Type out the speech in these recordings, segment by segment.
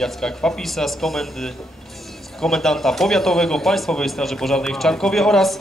Jacka Kwapisa z komendy komendanta powiatowego Państwowej Straży Pożarnej w Czarnkowie oraz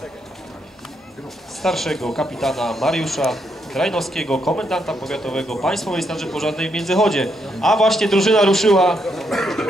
starszego kapitana Mariusza Krajnowskiego, komendanta powiatowego Państwowej Straży Pożarnej w Międzychodzie. A właśnie drużyna ruszyła,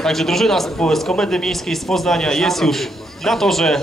także drużyna z, z Komendy Miejskiej z Poznania jest już na torze.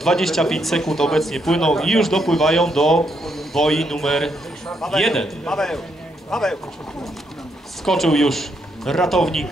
25 sekund obecnie płyną i już dopływają do boi numer 1. Paweł, Paweł, Skoczył już ratownik,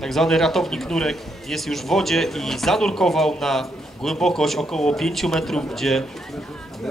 tak zwany ratownik nurek, jest już w wodzie i zanurkował na głębokość około 5 metrów, gdzie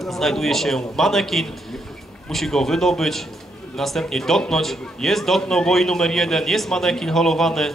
znajduje się manekin. Musi go wydobyć, następnie dotknąć. Jest dotknął boi numer 1, jest manekin holowany.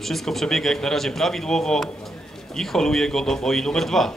Wszystko przebiega jak na razie prawidłowo i holuje go do boi numer 2.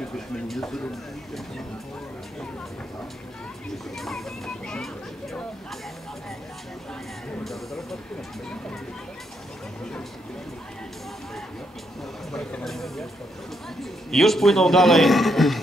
Już płyną dalej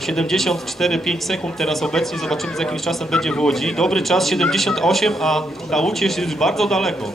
74,5 sekund teraz obecnie, zobaczymy za jakimś czasem będzie w Łodzi. Dobry czas 78, a ta Łódź jest już bardzo daleko.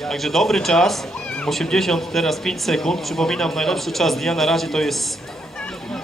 Także dobry czas, 80 teraz 5 sekund. Przypominam, najlepszy czas dnia na razie to jest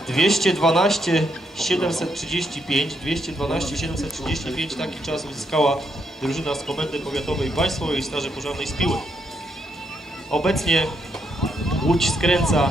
212 735. 212 735 taki czas uzyskała drużyna z Komendy Powiatowej Państwowej Straży Pożarnej z Piły. Obecnie Łódź skręca,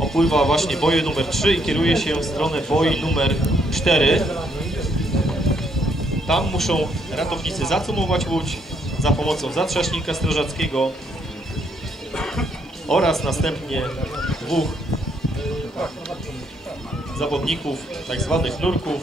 opływa właśnie boję numer 3 i kieruje się w stronę boi numer 4. Tam muszą ratownicy zacumować łódź za pomocą zatrzaśnika strażackiego oraz następnie dwóch zawodników, tak zwanych nurków,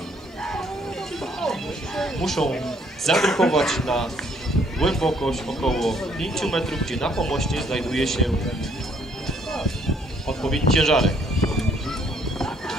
muszą zadrukować na głębokość około 5 metrów, gdzie na pomoście znajduje się odpowiedni ciężarek.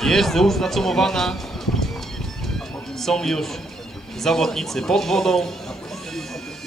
Jest już zacumowana. Są już zawodnicy pod wodą.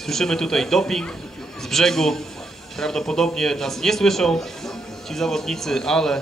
Słyszymy tutaj doping z brzegu. Prawdopodobnie nas nie słyszą ci zawodnicy, ale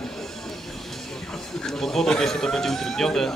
pod wodą jeszcze to będzie utrudnione.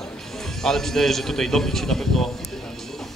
Ale przydaje, że tutaj doping się na pewno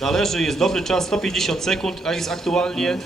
należy. Jest dobry czas, 150 sekund, a jest aktualnie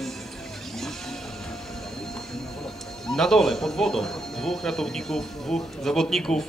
na dole, pod wodą. Dwóch ratowników, dwóch zawodników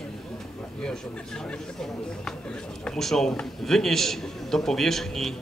muszą wynieść do powierzchni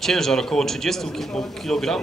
ciężar około 30 kg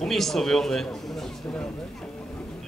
umiejscowiony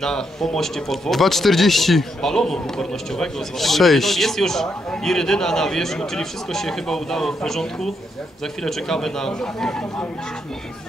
na pomoście pod wodą 2,40. balonu zwanego Sześć. irydyną. Jest już irydyna na wierzchu, czyli wszystko się chyba udało w porządku. Za chwilę czekamy na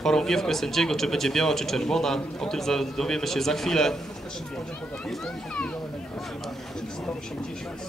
chorągiewkę sędziego, czy będzie biała, czy czerwona. O tym dowiemy się za chwilę.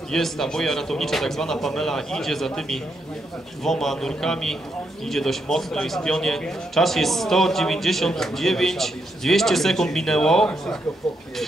Jest ta boja ratownicza, tak zwana Pamela, idzie za tymi dwoma nurkami, idzie dość mocno i spionie. Czas jest 199, 200 sekund minęło.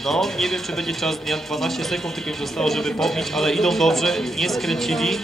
No, nie wiem, czy będzie czas dnia 12 sekund, tylko im zostało, żeby pobić, ale idą dobrze, nie skręcili.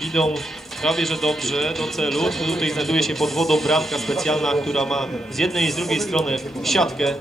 Idą prawie, że dobrze do celu. Tutaj znajduje się pod wodą bramka specjalna, która ma z jednej i z drugiej strony siatkę.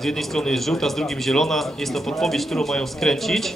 Z jednej strony jest żółta, z drugiej zielona. Jest to podpowiedź, którą mają skręcić.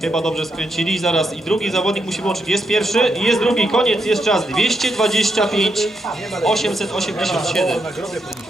Chyba dobrze skręcili. Zaraz i drugi zawodnik musi włączyć. Jest pierwszy i jest drugi. Koniec, jest czas. 225, 887.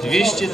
200